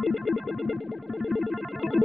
ハハハハ!